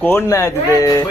कोण नाही तिथे?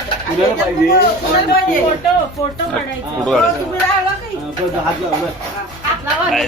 तुला पाहिजे. फोटो फोटो काढायचे. फोटो काढायचा. हात लाव बाय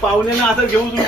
पाहुण्यांना असं घेऊन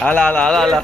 आला आला आला आला.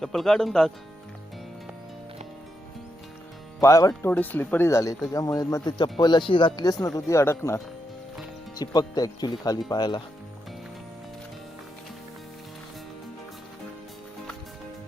चप्पल काढून टाक. पायवाट थोडी स्लिपरी झाली त्याच्यामुळे मग ते चप्पल अशी घातलीस ना तू ती अडकणार. चिपकते ऍक्च्युली खाली पायाला.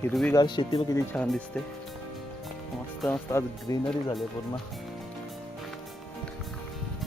हिरवीगार शेती बघ किती छान दिसते. मस्त मस्त आज ग्रीनरी झाली पूर्ण.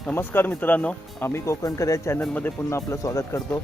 नमस्कार मित्रांनो आम्ही कोकणकर या चॅनलमध्ये पुन्हा आपलं स्वागत करतो.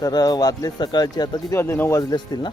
तर वाजले सकाळचे आता किती वाजले? नऊ वाजले असतील ना?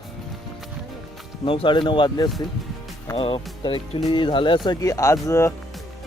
नऊ साडेनऊ वाजले असतील. तर ॲक्च्युली झालं असं की आज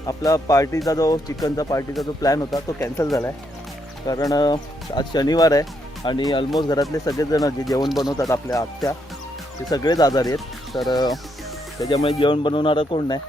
आपला पार्टीचा जो चिकनचा पार्टीचा जो प्लॅन होता तो कॅन्सल झाला आहे कारण आज शनिवार आहे आणि ऑलमोस्ट घरातले सगळेजण जे जेवण बनवतात आपल्या आत्या ते सगळेच आजारी आहेत. तर त्याच्यामुळे जेवण बनवणारं कोण नाही.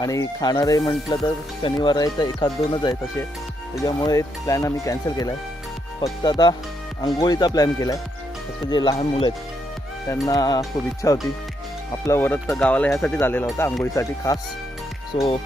आणि खाणारे म्हटलं तर शनिवार आहे तर एखाद दोनच आहे तसे त्याच्यामुळे प्लॅन आम्ही कॅन्सल केला आहे फक्त आता आंघोळीचा प्लॅन केला आहे फक्त जे लहान मुलं आहेत त्यांना खूप इच्छा होती. आपला वरत तर गावाला ह्यासाठीच आलेला होता आंघोळीसाठी खास. सो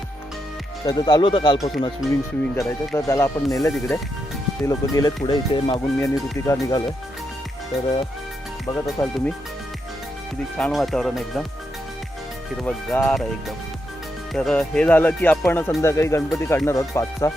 त्याचं चालू होतं कालपासूनच स्विमिंग स्विमिंग करायचं. तर त्याला आपण नेलं तिकडे ते लोक गेलेत पुढे इथे मागून मी आणि ऋतिका निघालो आहे तर बघत असाल तुम्ही किती छान वातावरण एकदम. हिरवगार आहे एकदम. तर हे झालं की आपण संध्याकाळी गणपती काढणार आहोत पाचचा.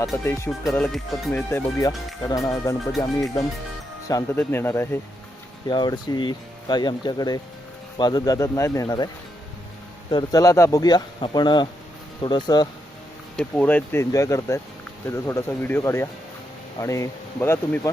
आता ते शूट करायला कितपत मिळतं आहे बघूया. कारण गणपती आम्ही एकदम शांततेत नेणार आहे. यावर्षी काही आमच्याकडे वाजत गाजत नाही नेणार आहे. तर चला आता बघूया. आपण थोडंसं ते पोरं आहेत ते एन्जॉय करत आहेत त्याचा थोडासा व्हिडिओ काढूया. आणि बघा तुम्ही पण.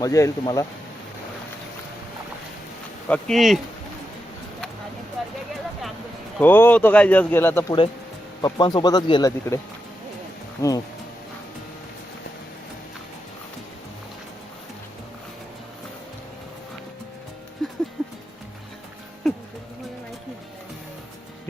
मजा येईल तुम्हाला. बाकी हो तो काय जस्ट गेला आता पुढे. पप्पांसोबतच गेला तिकडे.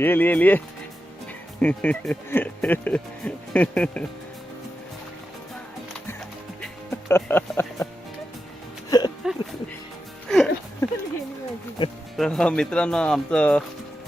येल येल ये तर मित्रांनो आमचं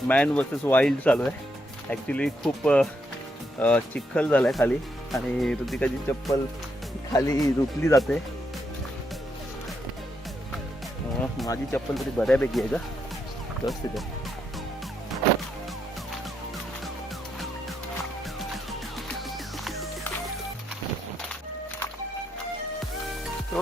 मॅन वर्सेस वाईल्ड चालू आहे. ॲक्च्युली खूप चिखल झाला आहे खाली. आणि ऋतिकाची चप्पल खाली रुतली जाते. माझी चप्पल तरी बऱ्यापैकी आहे का तिथे.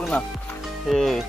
बघ ना हे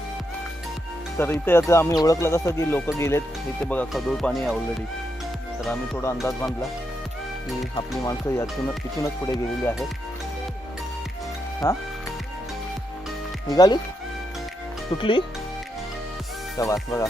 तर इथे आता आम्ही ओळखलं कसं की लोक गेलेत. इथे बघा खदूळ पाणी आहे ऑलरेडी तर आम्ही थोडा अंदाज बांधला की आपली माणसं यातूनच इथूनच पुढे गेलेली आहेत. हां? निघाली? तुटली वास बघा.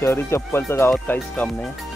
शहरी चप्पलचं गावात काहीच काम नाही.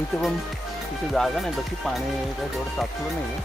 इथे पण तिथे जागा नाही तशी पाणी काय तेवढं साचलं नाही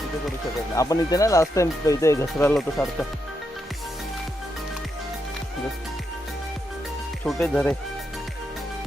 तिथे करू शकत नाही. आपण इथे ना लास्ट टाइम इथे घसरायला होतं सारखं. छोटे झरे.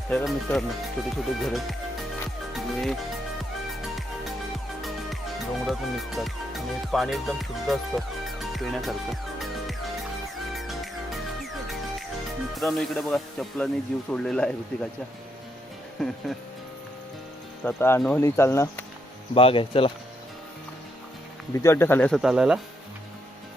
त्याला मित्रांनो छोटे छोटे झरे. जे डोंगरातून निघतात. आणि पाणी एकदम शुद्ध असतं पिण्यासारखं. मित्रांनो इकडे बघा चपलाने जीव सोडलेला आहे ऋतिकाच्या. तर आता अनवणी चालणं भाग आहे चला. भीती वाटते खाली असं चालायला.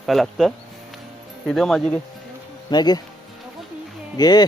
काय लागतं? ती देऊ माझी घे. नाही घे. घे.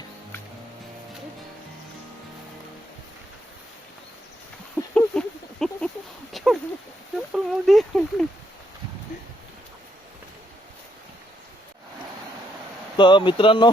तर मित्रांनो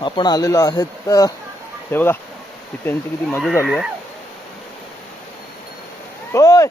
आपण आलेलो आहेत. तर हे बघा त्यांची किती मजा चालू आहे होय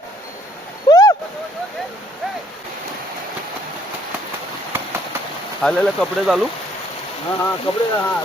आलेले कपडे चालू? हा हा कपडे हा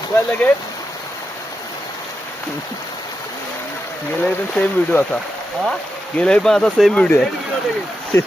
गेले पण सेम व्हिडिओ असा हा? गेले पण आता सेम व्हिडिओ आहे.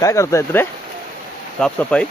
काय करतायत रे? साफसफाई?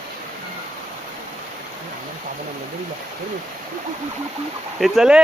हे चले.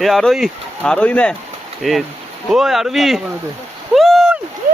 हे आरोही आरोही नाही हे होय आरवी.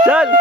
चल.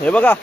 हे बघा.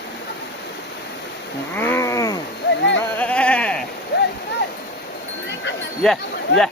या या.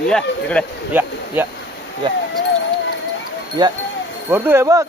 या इकडे. या या या. या. वरतू हे बघ.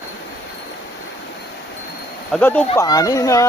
अगं तू पाणी ना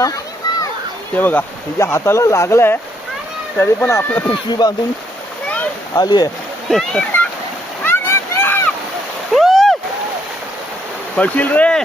ते बघा तिच्या हाताला लागलंय तरी पण आपलं पिशवी बांधून आली आहे पडशील रे.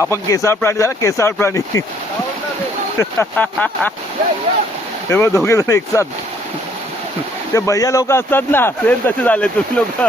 आपण केसाळ प्राणी झाला केसाळ प्राणी. हे मग दोघे जण एक साथ ते भैया लोक असतात ना सेम तसे झाले तुम्ही लोक.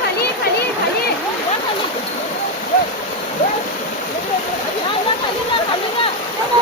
खाली खाली ये, खाली ये. वा खाली.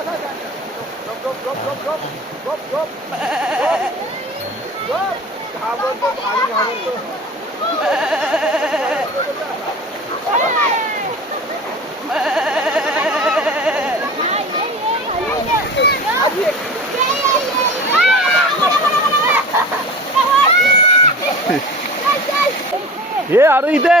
हा, आरू इथे.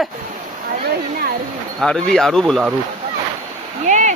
आरवी आरू बोला आरू. ये.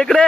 इकडे.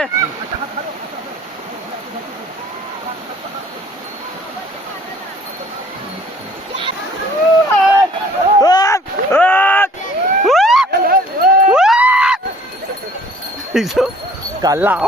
काढला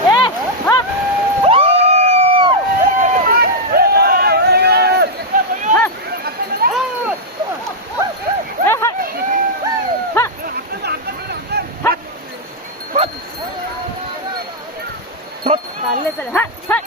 ए, हा. हा. ए, हा. हा. चालले चालले हा, हा.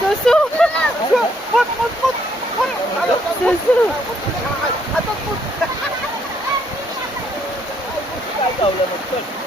सुसू सुसू खाली जा. जा खाली. जा खाली.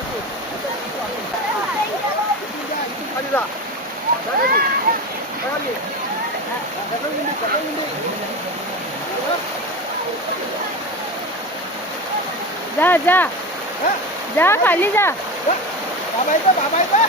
जा जा. जा खाली जा. बाबायचं बाबायचं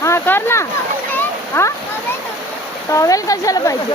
हा कर ना. हा? टॉवेल कशाला पाहिजे?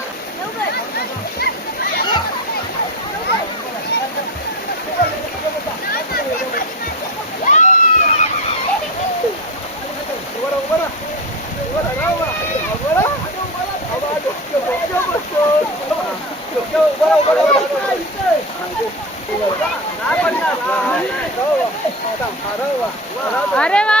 अरे वा!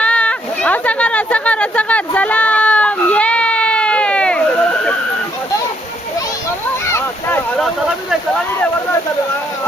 असं कर असं कर असं कर. सलाम ये!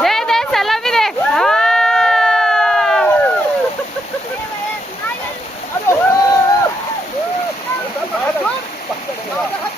दे Yeah.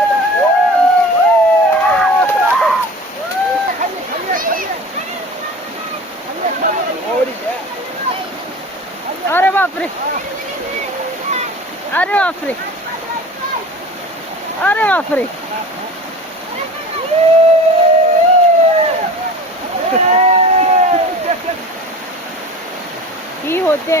ही होते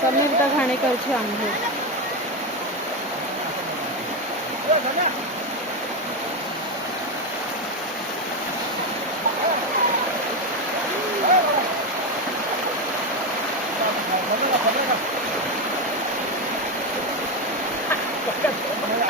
समीरता घाणेकरची आंघोळ.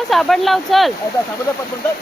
साबण लाव चल. साबण पण म्हणतात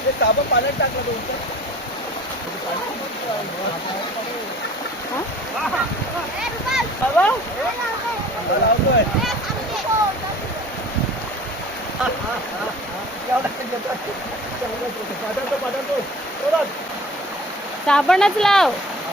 ते साबण पाण्यात टाकलं परत साबणच लाव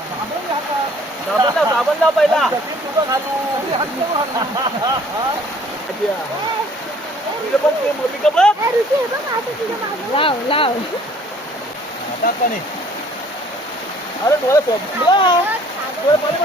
साबण लाव साबण लाव पहिला तुझं घालू तुझं पण ते मोठी का बघ लाव लाव टाक पाणी अरे डोळे सोडला डोळे पाणी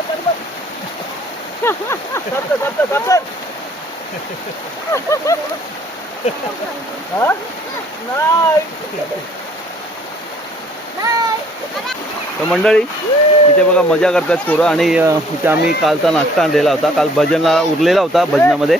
तर मंडळी इथे बघा मजा करतात पोरं आणि इथे आम्ही कालचा नाश्ता आणलेला होता. काल भजनला उरलेला होता भजनामध्ये.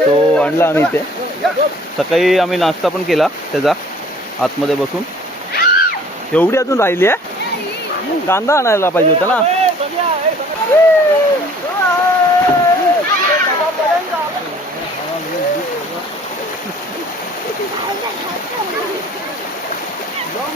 तो आणला आम्ही इथे. सकाळी आम्ही नाश्ता पण केला त्याचा आतमध्ये बसून. एवढी अजून राहिली आहे? कांदा आणायला पाहिजे होता ना?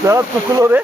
जरा चुकलो रे.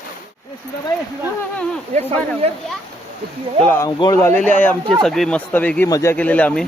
चला आंघोळ झालेली आहे आमची सगळी मस्तपैकी मजा केलेली आम्ही.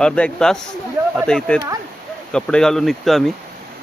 अर्धा एक तास. आता इथे कपडे घालून निघतो आम्ही.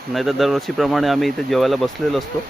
नाही तर दरवर्षीप्रमाणे आम्ही इथे जेवायला बसलेलो असतो.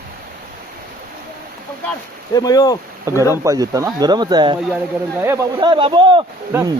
ए मयो. गरम पाहिजे होता ना? गरमच आहे. मैयाला गरम बाबू बाबू. धर. हम्म.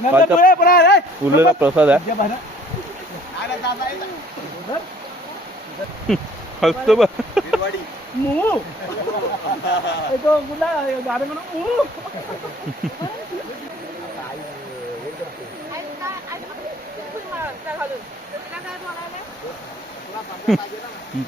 नंतर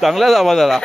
चांगलाच आवाज आला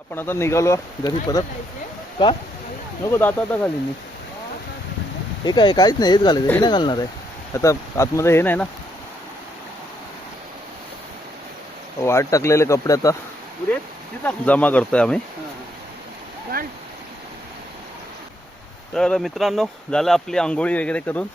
आपण आता निघालो घरी परत. का? नको दाता आता खाली मी. हे काय काहीच नाही हेच घालायचं हे नाही घालणार आहे. आता आतमध्ये हे नाही ना? वाट टाकलेले कपडे आता. जमा करतोय आम्ही. तर मित्रांनो झालं आपली आंघोळी वगैरे करून.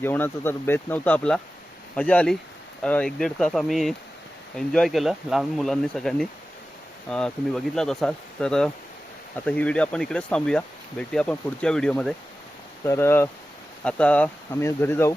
जेवणाचा तर बेत नव्हता आपला. मजा आली. एक दीड तास आम्ही एन्जॉय केलं लहान मुलांनी सगळ्यांनी. तुम्ही बघितलाच असाल. तर आता ही व्हिडिओ आपण इकडेच थांबूया. भेटूया आपण पुढच्या व्हिडिओमध्ये तर आता आम्ही घरी जाऊ.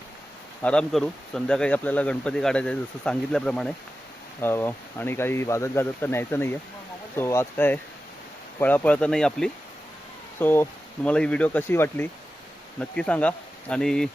आराम करू. संध्याकाळी आपल्याला गणपती काढायचे आहे जसं सांगितल्याप्रमाणे. आणि काही वाजत गाजत तर न्यायचं नाही आहे सो आज काय पळापळ तर नाही आपली. सो तुम्हाला ही व्हिडिओ कशी वाटली? नक्की सांगा. आणि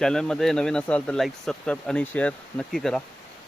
चॅनलमध्ये नवीन असाल तर लाईक सबस्क्राईब आणि शेअर नक्की करा.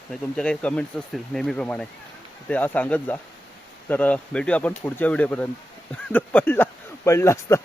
आणि तुमच्या काही कमेंट्स असतील नेहमीप्रमाणे ते आज सांगत जा. तर भेटूया आपण पुढच्या व्हिडिओपर्यंत पडला पडला असता.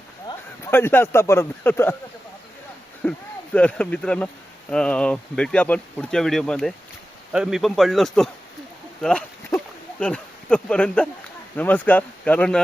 पडला असता परत. आता तर मित्रांनो भेटूया आपण पुढच्या व्हिडिओमध्ये अरे मी पण पडलो असतो. चला. चला. तोपर्यंत नमस्कार. कारण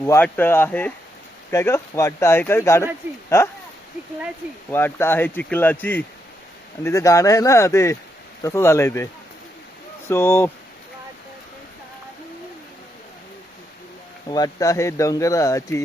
वाट आहे. काय ग? वाट आहे काय गाणं? हा? चिखलाची. वाट आहे चिखलाची. आणि ते गाणं आहे ना ते तसं झालंय ते. सो वाट आहे डोंगराची.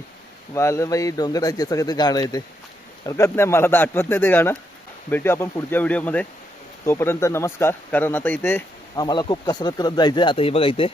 वालबाई डोंगराची. सगळं ते गाणं आहे ते. हरकत नाही. मला तर आठवत नाही ते गाणं. भेटूया आपण पुढच्या व्हिडिओमध्ये तोपर्यंत नमस्कार. कारण आता इथे आम्हाला खूप कसरत करत जायचं आहे आता हे बघा इथे.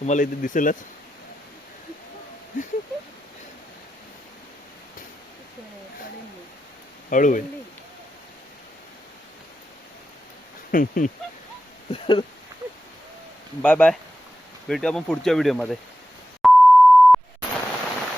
तुम्हाला इथे दिसेलच. हळू होईल. Bye bye. भेटूया आपण पुढच्या व्हिडिओमध्ये.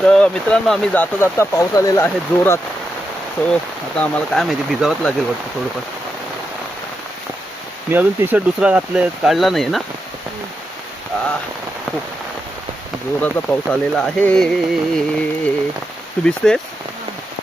तर मित्रांनो आम्ही जाता जाता पाऊस आलेला आहे जोरात. सो आता आम्हाला काय माहिती भिजावंच लागेल वाटतं थोडंफार. मी अजून टी शर्ट दुसरा घातले काढला नाही ना? खूप हो. जोराचा पाऊस आलेला आहे. तू भिजतेस?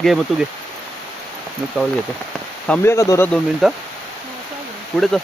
घे मग तू घे. मी कावल घेतो. थांबूया का दोरा दोन मिनटं? पुढे चल.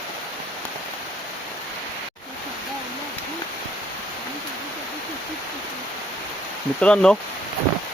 मित्रांनो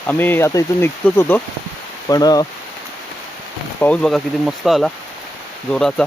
आम्ही आता इथून निघतोच होतो पण पाऊस बघा किती मस्त आला जोराचा.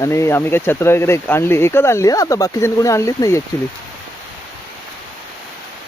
आणि आम्ही काही छत्र वगैरे आणली एकच आणली ना आता बाकीच्यांनी कोणी आणलीच नाही ॲक्च्युली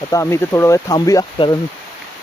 आता आम्ही इथे थोडा वेळ थांबूया कारण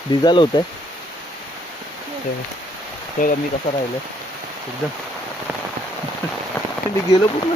भिजायला होत आहे तर मी कसा राहिलं? एकदम. मी गेलो पूर्ण.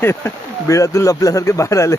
बिळातून लपल्यासारखे बाहेर आले.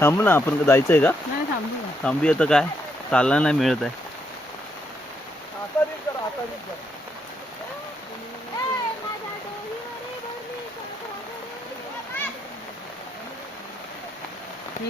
थांब ना आपण जायचंय का? नाही थांबू. थांबूया तर काय? चालला नाही मिळत आहे.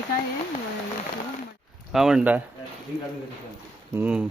काय आहे? म्हणताय? हम्म.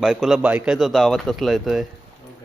बायकोला बायकायचा होता आवाज कसला येतोय.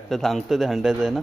ते सांगतं ते हंडायचं आहे ना?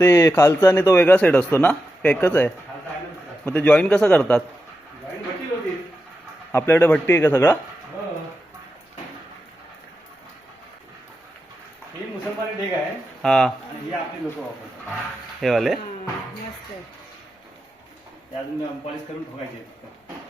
ते खालचा आणि तो वेगळा सेट असतो ना? का एकच आहे? मग ते जॉईन कसं करतात? आपल्याकडे भट्टी आहे का सगळा? ही मुसलमानी ढेग आहे. हा. आणि ही आपली लोक वापरतात. हे वाले? मस्त आहे. ते अजून पॉलिश करून ठोकायचे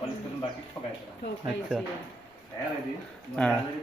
पॉलिश करून बाकी ठोकायचं ठोकायची अच्छा.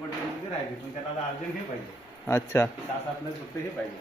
पण त्याला अर्जंट हे पाहिजे. अच्छा. फक्त हे पाहिजे.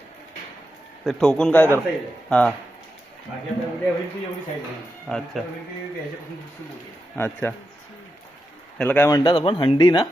ते ठोकून काय आहे. हा. बाकी आता उद्या होईल ती एवढी साईज नाही. अच्छा. नंतर होईल ती ह्याच्यापासून दुसरी मोठी. अच्छा. ह्याला काय म्हणतात आपण? हंडी ना?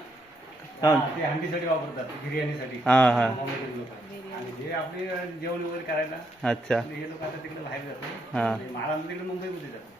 हा, ते हंडीसाठी वापरतात बिर्याणीसाठी. हा हा. मुंबईतील लोक आणि जे आपले जेवण वगैरे करायला अच्छा. हे लोक आता तिकडे बाहेर जातात. हा. महाराष्ट्र तिकडे मुंबईमध्ये जातात.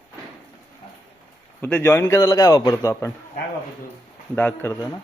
मग ते जॉईन करायला काय वापरतो आपण? काय वापरतो. डाग करतो ना?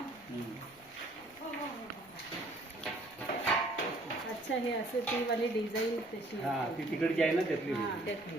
अच्छा हे असं ती वाली डिझाईन तशी हा ती तिकडची आहे ना त्यातली हा, त्यातली.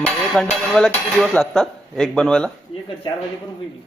मग एक अंडा बनवायला किती दिवस लागतात? एक बनवायला? एक चार वाजेपर्यंत होईल.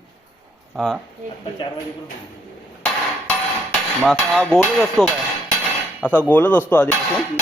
हा. आता चार वाजेपर्यंत होईल. मग असा हा गोलच असतो काय? असा गोलच असतो आधीपासून.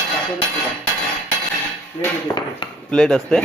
प्लेट असते.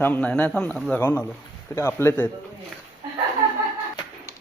थांब नाही नाही थांब ना जागावून आलो. ते काय आपलेच आहेत.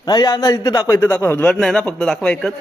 नाही या ना इथे दाखवा इथे दाखवा. वर नाही ना फक्त दाखवा एकच.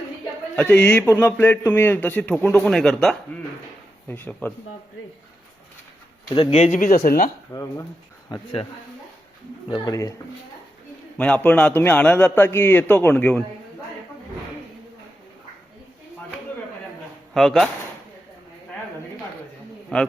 अच्छा ही पूर्ण प्लेट तुम्ही तशी ठोकून ठोकून हे करता. हे बापरे त्याचं गेज बीज असेल ना? हो. अच्छा. जबरी आहे मग आपण तुम्ही आणायला जाता की येतो कोण घेऊन? हो का?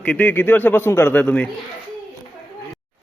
किती किती वर्षापासून करताय तुम्ही?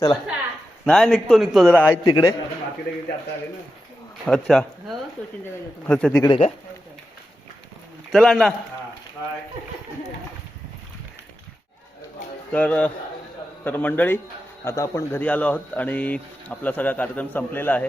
चला. नाही निघतो निघतो जरा. आहेत तिकडे. अच्छा. अच्छा तिकडे काय चला अण्णा. तर तर मंडळी आता आपण घरी आलो आहोत आणि आपला सगळा कार्यक्रम संपलेला आहे.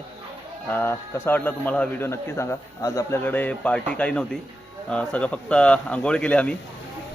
कसा वाटला तुम्हाला हा व्हिडिओ? नक्की सांगा. आज आपल्याकडे पार्टी काही नव्हती. सगळं फक्त आंघोळ केली आम्ही.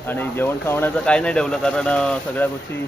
आणि जेवण खावण्याचं काय नाही ठेवलं कारण सगळ्या गोष्टी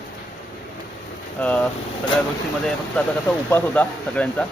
अं, सगळ्या गोष्टीमध्ये फक्त आता कसा उपास होता सगळ्यांचा.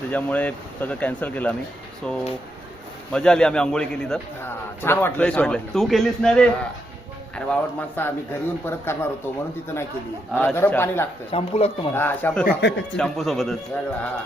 त्याच्यामुळे सगळं कॅन्सल केलं आम्ही. सो मजा आली आम्ही आंघोळी केली तर. छान वाटलं वाटलं. तू केलीस ना रे? हा. अरे बावट माणसं आम्ही घरी येऊन परत करणार होतो म्हणून तिथं नाही केली. गरम पाणी लागतं शॅम्पू लागतो मला. हा शॅम्पू शॅम्पू सोबतच. हा.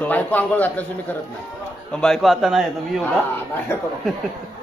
बायको आंघोळ घातल्याशिवाय मी करत नाही. पण बायको आता नाही आहे, तर मी येऊ का.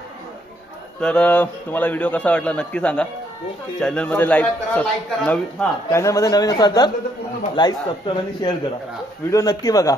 तर तुम्हाला व्हिडिओ कसा वाटला नक्की सांगा. चॅनलमध्ये लाईक. नवीन हां चॅनलमध्ये नवीन असाल तर लाईक सबस्क्राईब आणि शेअर करा. व्हिडिओ नक्की बघा.